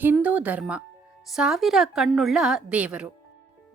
ಹಿಂದೂ ಧರ್ಮ, ಸಾವಿರ ಕಣ್ಣುಳ್ಳ ದೇವರು.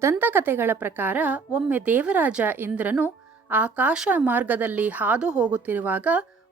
ದಂತಕಥೆಗಳ ಪ್ರಕಾರ ಒಮ್ಮೆ ದೇವರಾಜ ಇಂದ್ರನು ಆಕಾಶ ಮಾರ್ಗದಲ್ಲಿ ಹಾದು ಹೋಗುತ್ತಿರುವಾಗ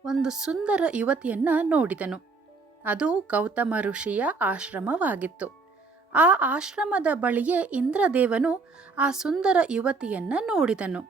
ಒಂದು ಸುಂದರ ಯುವತಿಯನ್ನ ನೋಡಿದನು. ಅದು ಗೌತಮ ಋಷಿಯ ಆಶ್ರಮವಾಗಿತ್ತು. ಆ ಆಶ್ರಮದ ಬಳಿಯೇ ಇಂದ್ರದೇವನು ಆ ಸುಂದರ ಯುವತಿಯನ್ನ ನೋಡಿದನು.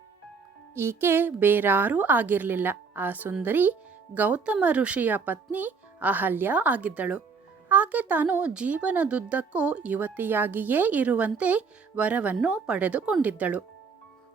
ಈಕೆ ಬೇರಾರೂ ಆಗಿರಲಿಲ್ಲ. ಆ ಸುಂದರಿ ಗೌತಮ ಋಷಿಯ ಪತ್ನಿ ಅಹಲ್ಯ ಆಗಿದ್ದಳು. ಆಕೆ ತಾನು ಜೀವನದುದ್ದಕ್ಕೂ ಯುವತಿಯಾಗಿಯೇ ಇರುವಂತೆ ವರವನ್ನು ಪಡೆದುಕೊಂಡಿದ್ದಳು.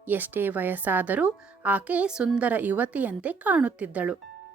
ಎಷ್ಟೇ ವಯಸ್ಸಾದರೂ ಆಕೆ ಸುಂದರ ಯುವತಿಯಂತೆ ಕಾಣುತ್ತಿದ್ದಳು.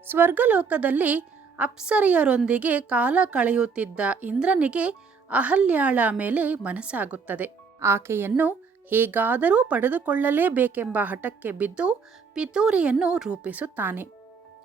ಸ್ವರ್ಗಲೋಕದಲ್ಲಿ ಅಪ್ಸರೆಯರೊಂದಿಗೆ ಕಾಲ ಕಳೆಯುತ್ತಿದ್ದ ಇಂದ್ರನಿಗೆ ಅಹಲ್ಯಾಳ ಮೇಲೆ ಮನಸ್ಸಾಗುತ್ತದೆ. ಆಕೆಯನ್ನು ಹೇಗಾದರೂ ಪಡೆದುಕೊಳ್ಳಲೇಬೇಕೆಂಬ ಹಠಕ್ಕೆ ಬಿದ್ದು ಪಿತೂರಿಯನ್ನು ರೂಪಿಸುತ್ತಾನೆ.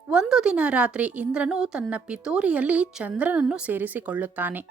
ಒಂದು ದಿನ ರಾತ್ರಿ ಇಂದ್ರನು ತನ್ನ ಪಿತೂರಿಯಲ್ಲಿ ಚಂದ್ರನನ್ನು ಸೇರಿಸಿಕೊಳ್ಳುತ್ತಾನೆ.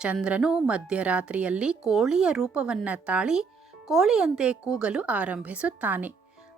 ಚಂದ್ರನು ಮಧ್ಯರಾತ್ರಿಯಲ್ಲಿ ಕೋಳಿಯ ರೂಪವನ್ನ ತಾಳಿ ಕೋಳಿಯಂತೆ ಕೂಗಲು ಆರಂಭಿಸುತ್ತಾನೆ.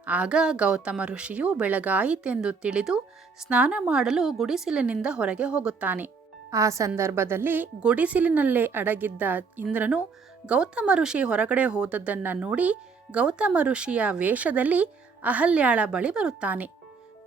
ಆಗ ಗೌತಮ ಋಷಿಯು ಬೆಳಗಾಯಿತೆಂದು ತಿಳಿದು ಸ್ನಾನ ಮಾಡಲು ಗುಡಿಸಿಲಿನಿಂದ ಹೊರಗೆ ಹೋಗುತ್ತಾನೆ. ಆ ಸಂದರ್ಭದಲ್ಲಿ ಗುಡಿಸಿಲಿನಲ್ಲೇ ಅಡಗಿದ್ದ ಇಂದ್ರನು ಗೌತಮ ಋಷಿ ಹೊರಗಡೆ ಹೋದದ್ದನ್ನು ನೋಡಿ ಗೌತಮ ಋಷಿಯ ವೇಷದಲ್ಲಿ ಅಹಲ್ಯಾಳ ಬಳಿ ಬರುತ್ತಾನೆ.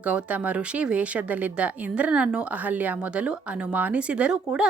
ಗೌತಮ ಋಷಿ ವೇಷದಲ್ಲಿದ್ದ ಇಂದ್ರನನ್ನು ಅಹಲ್ಯ ಮೊದಲು ಅನುಮಾನಿಸಿದರೂ ಕೂಡ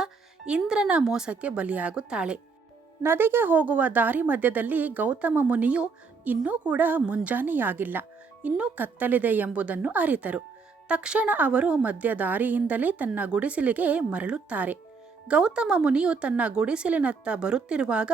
ಇಂದ್ರನ ಮೋಸಕ್ಕೆ ಬಲಿಯಾಗುತ್ತಾಳೆ. ನದಿಗೆ ಹೋಗುವ ದಾರಿ ಮಧ್ಯದಲ್ಲಿ ಗೌತಮ ಮುನಿಯು ಇನ್ನೂ ಕೂಡ ಮುಂಜಾನೆಯಾಗಿಲ್ಲ, ಇನ್ನೂ ಕತ್ತಲಿದೆ ಎಂಬುದನ್ನು ಅರಿತರು. ತಕ್ಷಣ ಅವರು ಮಧ್ಯ ದಾರಿಯಿಂದಲೇ ತನ್ನ ಗುಡಿಸಲಿಗೆ ಮರಳುತ್ತಾರೆ. ಗೌತಮ ಮುನಿಯು ತನ್ನ ಗುಡಿಸಲಿನತ್ತ ಬರುತ್ತಿರುವಾಗ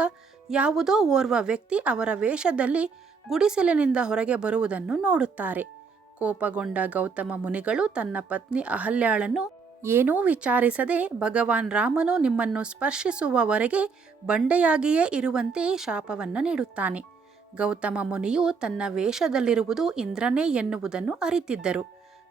ಯಾವುದೋ ಓರ್ವ ವ್ಯಕ್ತಿ ಅವರ ವೇಷದಲ್ಲಿ ಗುಡಿಸಲಿನಿಂದ ಹೊರಗೆ ಬರುವುದನ್ನು ನೋಡುತ್ತಾರೆ. ಕೋಪಗೊಂಡ ಗೌತಮ ಮುನಿಗಳು ತನ್ನ ಪತ್ನಿ ಅಹಲ್ಯಾಳನ್ನು ಏನೂ ವಿಚಾರಿಸದೆ ಭಗವಾನ್ ರಾಮನು ನಿಮ್ಮನ್ನು ಸ್ಪರ್ಶಿಸುವವರೆಗೆ ಬಂಡೆಯಾಗಿಯೇ ಇರುವಂತೆ ಶಾಪವನ್ನು ನೀಡುತ್ತಾನೆ. ಗೌತಮ ಮುನಿಯು ತನ್ನ ವೇಷದಲ್ಲಿರುವುದು ಇಂದ್ರನೇ ಎನ್ನುವುದನ್ನು ಅರಿತಿದ್ದರು.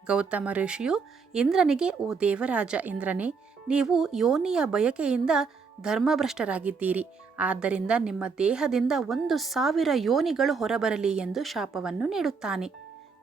ಗೌತಮ ಋಷಿಯು, ಇಂದ್ರನಿಗೆ, ಓ ದೇವರಾಜ ಇಂದ್ರನೇ, ನೀವು ಯೋನಿಯ ಬಯಕೆಯಿಂದ ಧರ್ಮಭ್ರಷ್ಟರಾಗಿದ್ದೀರಿ. ಆದ್ದರಿಂದ ನಿಮ್ಮ ದೇಹದಿಂದ ಒಂದು ಸಾವಿರ ಯೋನಿಗಳು ಹೊರಬರಲಿ ಎಂದು ಶಾಪವನ್ನು ನೀಡುತ್ತಾನೆ.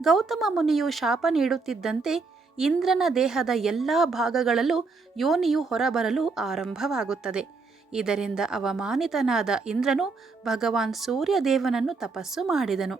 ಗೌತಮ ಮುನಿಯು ಶಾಪ ನೀಡುತ್ತಿದ್ದಂತೆ ಇಂದ್ರನ ದೇಹದ ಎಲ್ಲಾ ಭಾಗಗಳಲ್ಲೂ ಯೋನಿಯು ಹೊರಬರಲು ಆರಂಭವಾಗುತ್ತದೆ. ಇದರಿಂದ ಅವಮಾನಿತನಾದ ಇಂದ್ರನು ಭಗವಾನ್ ಸೂರ್ಯದೇವನನ್ನು ತಪಸ್ಸು ಮಾಡಿದನು.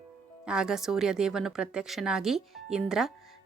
ಆಗ ಸೂರ್ಯದೇವನು ಪ್ರತ್ಯಕ್ಷನಾಗಿ, ಇಂದ್ರ,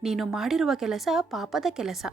ನೀನು ಮಾಡಿರುವ ಕೆಲಸ ಪಾಪದ ಕೆಲಸ.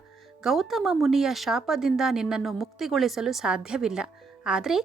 ಗೌತಮ ಮುನಿಯ ಶಾಪದಿಂದ ನಿನ್ನನ್ನು ಮುಕ್ತಿಗೊಳಿಸಲು ಸಾಧ್ಯವಿಲ್ಲ. ಆದರೆ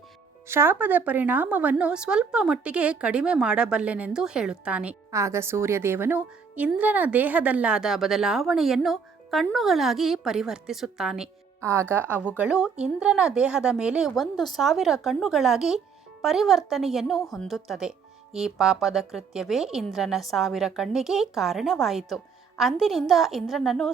ಶಾಪದ ಪರಿಣಾಮವನ್ನು ಸ್ವಲ್ಪ ಮಟ್ಟಿಗೆ ಕಡಿಮೆ ಮಾಡಬಲ್ಲೆನೆಂದು ಹೇಳುತ್ತಾನೆ. ಆಗ ಸೂರ್ಯದೇವನು ಇಂದ್ರನ ದೇಹದಲ್ಲಾದ ಬದಲಾವಣೆಯನ್ನು ಕಣ್ಣುಗಳಾಗಿ ಪರಿವರ್ತಿಸುತ್ತಾನೆ. ಆಗ ಅವುಗಳು ಇಂದ್ರನ ದೇಹದ ಮೇಲೆ ಒಂದು ಸಾವಿರ ಕಣ್ಣುಗಳಾಗಿ ಪರಿವರ್ತನೆಯನ್ನು ಹೊಂದುತ್ತದೆ. ಈ ಪಾಪದ ಕೃತ್ಯವೇ ಇಂದ್ರನ ಸಾವಿರ ಕಣ್ಣಿಗೆ ಕಾರಣವಾಯಿತು. ಅಂದಿನಿಂದ ಇಂದ್ರನನ್ನು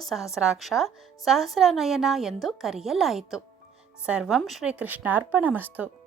ಸಹಸ್ರಾಕ್ಷ, ಸಹಸ್ರನಯನ ಎಂದು ಕರೆಯಲಾಯಿತು. ಸರ್ವಂ ಶ್ರೀಕೃಷ್ಣಾರ್ಪಣಮಸ್ತು.